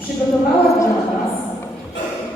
przygotowała dla Was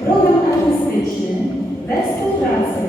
program artystyczny we współpracy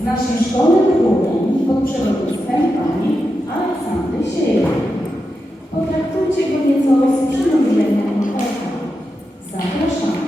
z naszym szkolnym klubem pod przewodnictwem Pani Aleksandry Siejewskiej. Potraktujcie go nieco z i oka. Zapraszamy.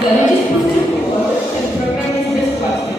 Dla widzieć posterunków ten program jest bezpłatny.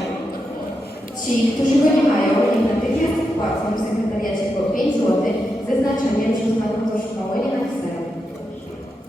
Ci, którzy go nie mają, wpłacą w sekretariacie po 5 zł ze znaczeniem, znaku do szkoły nie napisają.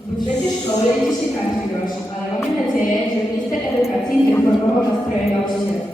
W budżecie szkoły liczy się każdy grosz, ale mamy nadzieję, że minister edukacji zreformował nastroje nauczycieli.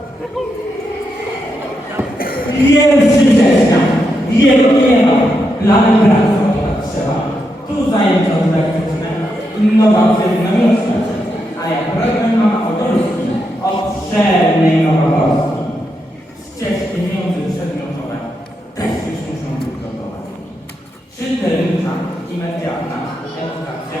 I medialna edukacja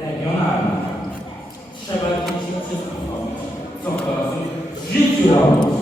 regionalna. Trzeba dzieci przystąpić, co dorosłych w życiu robić.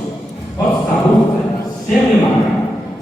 Podstawówce się wymaga,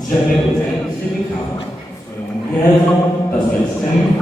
żeby uczeń wykazał swoją wiedzą, doświadczeniem,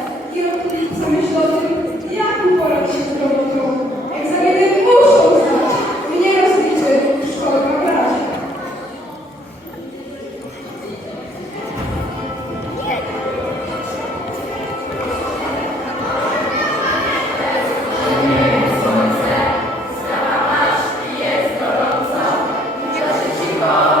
Szkoła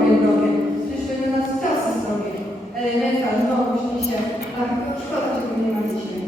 moje drogie. Przyszły na nas czasy sobie. Elementarz, znowu śni się. Ach, szkoda, że nie ma dzisiaj.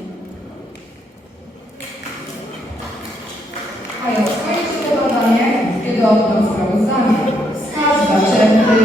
A ja skończę badanie, kiedy oddam sprawozdanie. Skaz zaczęty,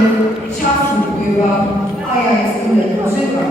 czas upływa, a ja jestem ledwo żywa.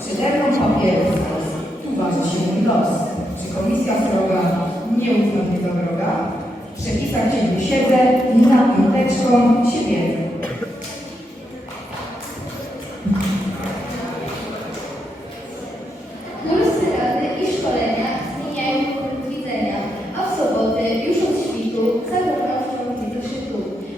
Przede mną papiery stos, tu waży się mój los. Czy komisja sroga nie uzna mnie za wroga? Przepisach siedzę i nad piąteczką się.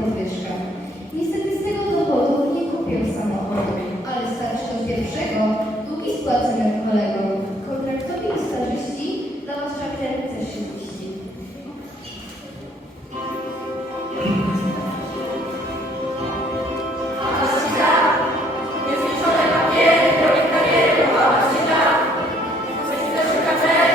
Będzie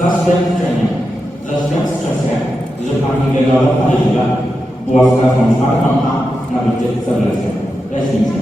Zaświadczenie. Zaświadczę się, że pani Genowa Paryża była klasą czwartą A na wycieczce w lesie. Leśnicy.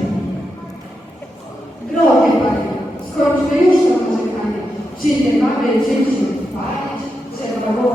Czy nie mamy czym się chwalić? Trzeba było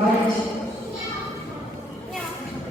walić.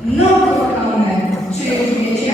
No kochane, czy już wiecie?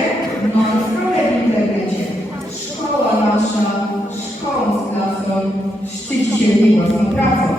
Mam stronę w internecie. Szkoła nasza, szkołą z klasą, szczyci się własną pracą.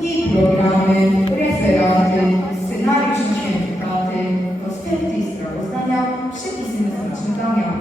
Jej programy, referaty, scenariusz na świętykaty, prospekty i sprawozdania, przepisy na znaczne dania.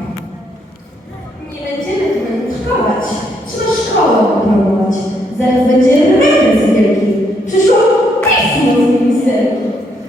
Nie będziemy tu medytować. Trzeba szkołę popromować. Zaraz będzie rekres wielki. Przyszło pismo z ministerki.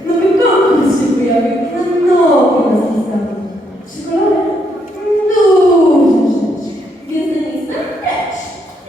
Nowy konkurs się pojawił na nowe nazwiska. Psycholog? Duża rzecz. Gwiazdonista? Też.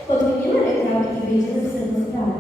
Potem nie ma reklamy i wyjdzie ze wstępną sprawę.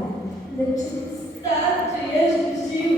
Lecz czy starczy jeszcze sił?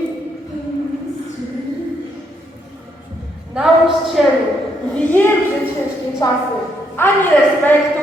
Nauczycielu, wielce ciężkie czasy. Ani respektu,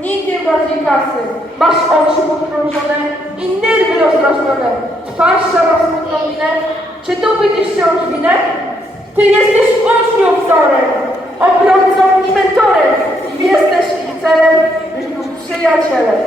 ni tym bardziej kasy. Masz oczy podkrążone i nerwy rozdrażnione. Twarz szara smutną minę. Czy tu widzisz się winę? Ty jesteś uczniów wzorem, obrońcą i mentorem. I jesteś ich celem, przyjacielem.